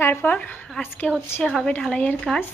তারপর আজকে হচ্ছে হবে ঢালাইয়ের কাজ।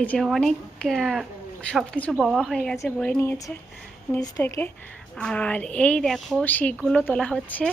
এই যে অনেক সব কিছু বওয়া হয়ে গেছে, বয়ে নিয়েছে নিচ থেকে। আর এই দেখো শিখগুলো তোলা হচ্ছে।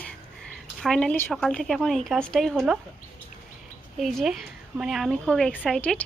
ফাইনালি সকাল থেকে এখন এই কাজটাই হলো। এই যে মানে আমি খুব এক্সাইটেড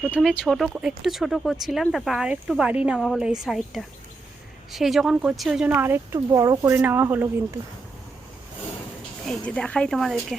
প্রথমে ছোট, একটু ছোট করছিলাম, তারপর আর একটু বাড়ি নেওয়া হলো এই সাইডটা সেই যখন করছি, ওই জন্য আর একটু বড় করে নেওয়া হলো কিন্তু। এই যে দেখাই তোমাদেরকে।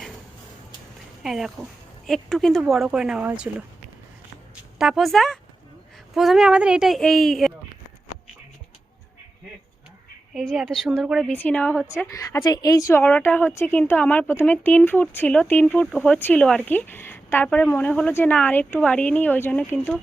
এই দেখো, একটু কিন্তু বড় করে নেওয়া হয়েছিল। তাপস দা প্রথমে আমাদের এটা এই এই যে এত সুন্দর করে বিছিয়ে নেওয়া হচ্ছে। আচ্ছা এই চওড়াটা হচ্ছে কিন্তু আমার প্রথমে তিন ফুট ছিল, তিন ফুট হচ্ছিল আর কি। তারপরে মনে হলো যে না, আর একটু বাড়িয়ে নিই, ওই জন্য কিন্তু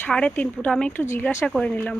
সাড়ে তিন ফুট। আমি একটু জিজ্ঞাসা করে নিলাম।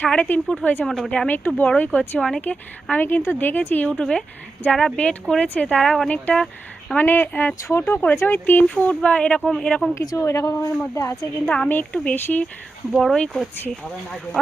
সাড়ে তিন ফুট হয়েছে মোটামুটি। আমি একটু বড়ই করছি। অনেকে, আমি কিন্তু দেখেছি ইউটিউবে, যারা বেড করেছে, তারা অনেকটা মানে ছোট করেছে। ওই তিন ফুট বা এরকম এরকম কিছু এরকমের মধ্যে আছে, কিন্তু আমি একটু বেশি বড়ই করছি।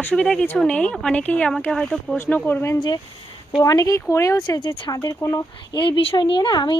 অসুবিধা কিছু নেই। অনেকেই আমাকে হয়তো প্রশ্ন করবেন যে, ও অনেকেই করেওছে যে ছাদের কোনো, এই বিষয় নিয়ে না আমি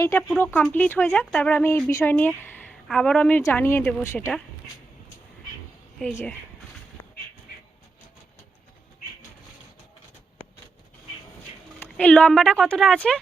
এইটা পুরো কমপ্লিট হয়ে যাক, তারপর আমি এই বিষয় নিয়ে আবারও আমি জানিয়ে দেব সেটা। এই যে। এই লম্বাটা কতটা আছে,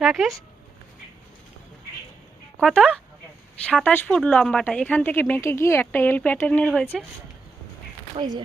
রাকেশ? কত? সাতাশ ফুট লম্বাটা। এখান থেকে বেঁকে গিয়ে একটা এল প্যাটার্নের হয়েছে। ওই যে।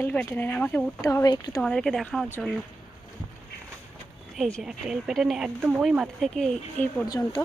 এল প্যাটার্নের আমাকে উঠতে হবে একটু তোমাদেরকে দেখানোর জন্য। এই যে, একটা এল প্যাটার্নে একদম ওই মাথা থেকে এই পর্যন্ত।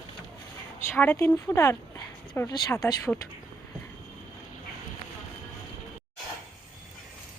সাড়ে তিন ফুট আর ওটা সাতাশ ফুট।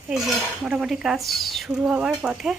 এই যে, মোটামুটি কাজ শুরু হওয়ার পথে।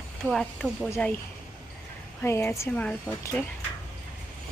এত এত বোঝাই। হয়ে আছে মালপত্রে।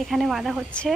এখানে বাঁধা হচ্ছে।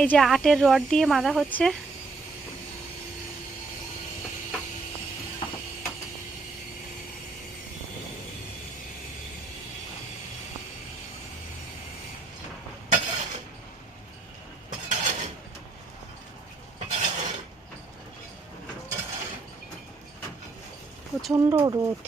এই যে আটের রড দিয়ে বাঁধা হচ্ছে। প্রচণ্ড রোদ।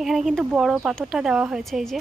এখানে কিন্তু বড় পাথরটা দেওয়া হয়েছে এই যে।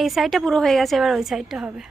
এই সাইডটা পুরো হয়ে গেছে, এবার ওই সাইডটা হবে।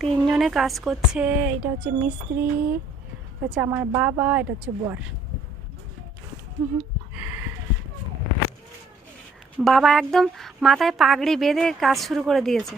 তিনজনে কাজ করছে, এটা হচ্ছে মিস্ত্রি হচ্ছে আমার বাবা, এটা হচ্ছে বর। বাবা একদম মাথায় পাগড়ি বেঁধে কাজ শুরু করে দিয়েছে।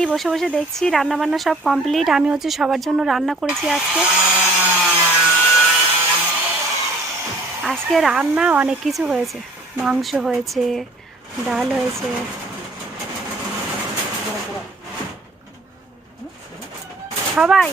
আমি বসে বসে দেখছি রান্না বান্না সব কমপ্লিট আমি হচ্ছে সবার জন্য রান্না করেছি আজকে। আজকে রান্না অনেক কিছু হয়েছে। মাংস হয়েছে, ডাল হয়েছে। সবাই।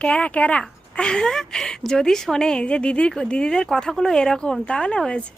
ক্যারা ক্যারা। যদি শোনে যে দিদির, দিদিদের কথাগুলো এরকম, তাহলে হয়েছে।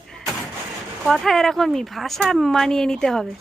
কথা এরকমই, ভাষা মানিয়ে নিতে হবে।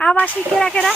আবার সে কেরা কেরা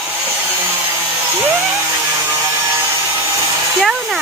কেউ না।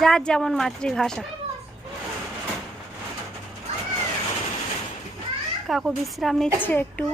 যার যেমন মাতৃভাষা। কাকু বিশ্রাম নিচ্ছে একটু।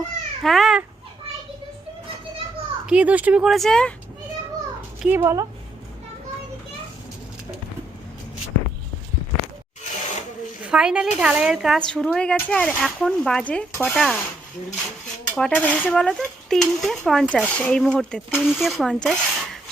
হ্যাঁ? কি দুষ্টুমি করেছে? কি বলো? ফাইনালি ঢালাইয়ের কাজ শুরু হয়ে গেছে আর এখন বাজে কটা? কটা বেজেছে বলো তো? তিনটে পঞ্চাশ। এই মুহূর্তে তিনটে পঞ্চাশ।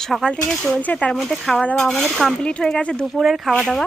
সকাল থেকে চলছে, তার মধ্যে খাওয়া দাওয়া আমাদের কমপ্লিট হয়ে গেছে, দুপুরের খাওয়া দাওয়া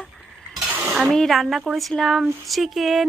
আমি রান্না করেছিলাম চিকেন,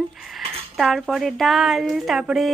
তারপরে ডাল, তারপরে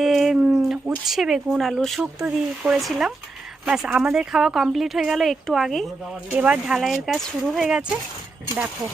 উচ্ছে, বেগুন, আলু শুক্তো দিয়ে করেছিলাম। ব্যাস, আমাদের খাওয়া কমপ্লিট হয়ে গেল একটু আগেই। এবার ঢালাইয়ের কাজ শুরু হয়ে গেছে। দেখো।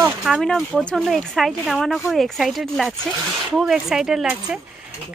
ও আমি না প্রচণ্ড এক্সাইটেড আমার না খুব এক্সাইটেড লাগছে, খুব এক্সাইটেড লাগছে,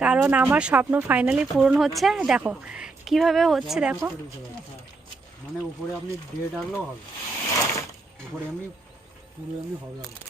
কারণ আমার স্বপ্ন ফাইনালি পূরণ হচ্ছে। দেখো, কীভাবে হচ্ছে দেখো। মানে উপরে আপনি ডেট ডাকলেও হবে, উপরে এমনি, পুরো এমনি হবে আর কি।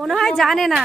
মনে হয় জানে না আপনি জানেন আপনার বয়স কত যাবে বুঝলো আমার না।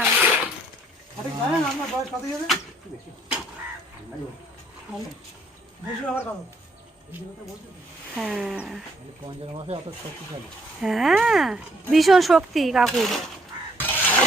হ্যাঁ। ভীষণ শক্তি কাকুর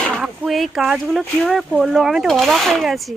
কাকু, এই কাজগুলো কীভাবে করল? আমি তো অবাক হয়ে গেছি।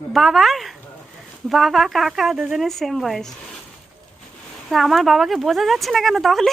বাবার বাবা, কাকা, দুজনের সেম বয়স। আমার বাবাকে বোঝা যাচ্ছে না কেন তাহলে?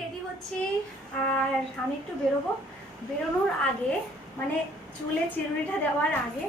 রেডি আর আমি একটু বেরোবো। বেরোনোর আগে মানে চুলে চিরুনিটা দেওয়ার আগে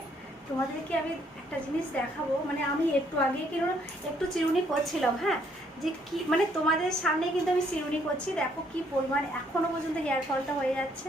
তোমাদেরকে আমি একটা জিনিস দেখাবো। মানে আমি একটু আগে কিন্তু একটু চিরুনি করছিলাম হ্যাঁ? যে কি মানে তোমাদের সামনে কিন্তু আমি চিরুনি করছি। দেখো কি পরিমাণ এখনও পর্যন্ত হেয়ার ফলটা হয়ে যাচ্ছে।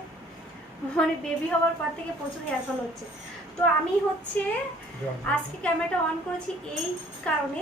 মানে বেবি হওয়ার পর থেকে প্রচুর হেয়ার ফল হচ্ছে। তো আমি হচ্ছে আজকে ক্যামেরাটা অন করেছি এই কারণে।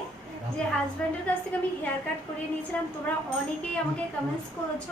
যে হাজব্যান্ডের কাছ থেকে আমি হেয়ার কাট করিয়ে নিয়েছিলাম, তোমরা অনেকেই আমাকে কমেন্টস করেছ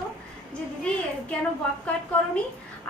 যে, দিদি, কেন বব কাট করনি?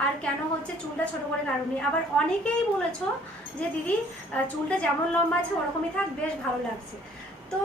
আর কেন হচ্ছে চুলটা ছোট করে কাটনি আবার অনেকেই বলেছ যে, দিদি চুলটা যেমন লম্বা আছে, ওরকমই থাক, বেশ ভালো লাগছে। তো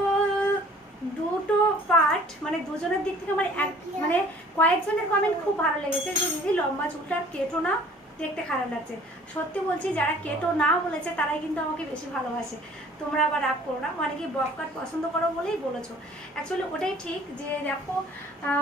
দুটো পার্ট মানে দুজনের দিক থেকে মানে এক মানে কয়েকজনের কমেন্ট খুব ভালো লেগেছে যে, দিদি, লম্বা চুলটা কেটো না। দেখতে খারাপ লাগছে। সত্যি বলছি যারা কেটো না বলেছে তারাই কিন্তু আমাকে বেশি ভালোবাসে। তোমরা আবার রাগ করো না। মানে কি বব কাট পছন্দ করো বলেই বলেছ। অ্যাকচুয়ালি ওটাই ঠিক যে দেখো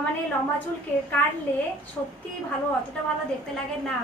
মানে লম্বা চুল কাটলে সত্যি ভালো অতটা ভালো দেখতে লাগে না।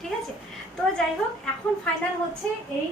ঠিক আছে? তো যাই হোক এখন ফাইনাল হচ্ছে এই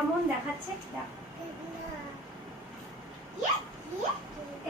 এমন দেখাচ্ছে দেখো।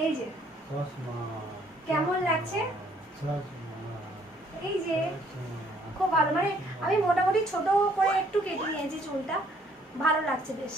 এই যে। কেমন লাগছে? এই যে। খুব ভালো। মানে আমি মোটামুটি ছোট করে একটু কেটে নিয়েছি চুলটা। ভালো লাগছে বেশ।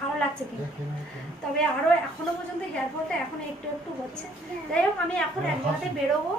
ভালো লাগছে কিন্তু। দেখে তবে আরও এখনও পর্যন্ত হেয়ার ফলটা এখনও একটু একটু হচ্ছে। যাই হোক আমি এখন এক জায়গাতে বেরোবো।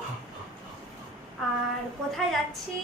আর কোথায় যাচ্ছি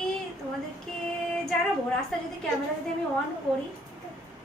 তোমাদেরকে জানাব? রাস্তা যদি ক্যামেরা যদি আমি অন করি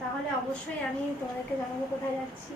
তাহলে অবশ্যই আমি তোমাদেরকে জানাব কোথায় যাচ্ছি।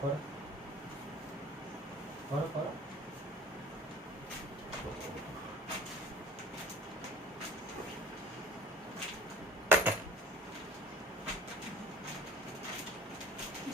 করো করো করো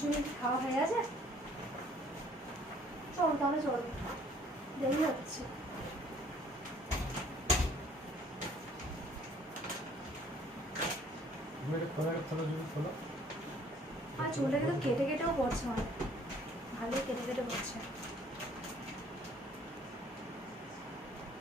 জুনি খাওয়া হয়ে গেছে? চল তাহলে চল। দেরি হচ্ছে। আর চুলটাকে তো কেটে কেটেও পড়ছে অনেক। ভালোই কেটে কেটে পড়ছে।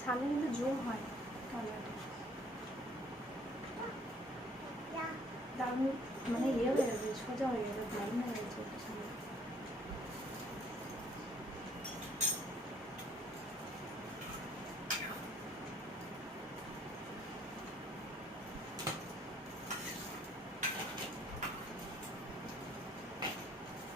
সামনে কিন্তু জুম হয়। কালারটা মানে ইয়ে হয়ে যাবে, সোজা হয়ে গেছে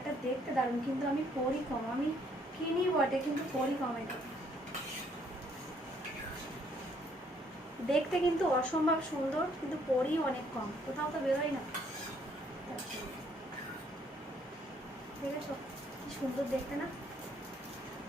ওটা দেখতে দারুণ, কিন্তু আমি পরি কম, আমি কিনি বটে, কিন্তু পরি কম এটা। দেখতে কিন্তু অসম্ভব সুন্দর, কিন্তু পরি অনেক কম। কোথাও তো বেরোয় না। দেখেছ? কি সুন্দর দেখতে না?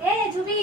এ, জুবি!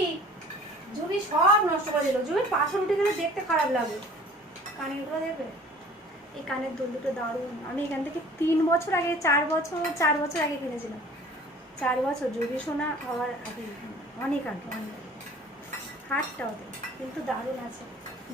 জুবি সব নষ্ট করে দিল। জুবির পাথর উঠে গেলে দেখতে খারাপ লাগে। কানেরগুলো দেখবে এই কানের দুল দুটো দারুণ। আমি এখান থেকে তিন বছর আগে, চার বছর চার বছর আগে কিনেছিলাম। চার বছর, জুবি সোনা হওয়ার আগে অনেক আগে, অনেক হাটটা ওদের কিন্তু দারুণ আছে।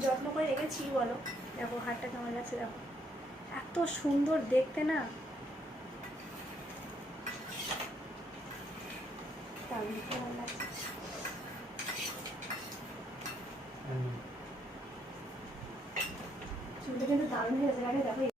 যত্ন করে রেখেছি বলো। দেখো হাটটা কেমন লাগছে দেখো। এত সুন্দর দেখতে না। চুলটা কিন্তু দারুণ হয়েছে আগে দেখো।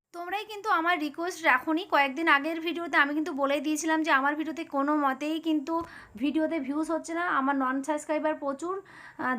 কিন্তু আমার রিকোয়েস্ট রাখুনি। কয়েকদিন আগের ভিডিওতে আমি কিন্তু বলেই দিয়েছিলাম যে আমার ভিডিওতে কোনো মতেই কিন্তু ভিডিওতে ভিউজ হচ্ছে না। আমার নন সাবস্ক্রাইবার প্রচুর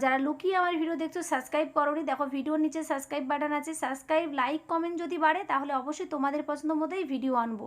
যারা লুকিয়ে আমার ভিডিও দেখছ সাবস্ক্রাইব করোনি। দেখো, ভিডিওর নিচে সাবস্ক্রাইব বাটন আছে। সাবস্ক্রাইব লাইক কমেন্ট যদি বাড়ে, তাহলে অবশ্যই তোমাদের পছন্দ মতোই ভিডিও আনব।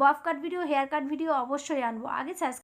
Bob cut video hair cut video অবশ্যই আনব। আগে সাবস্ক্রাইব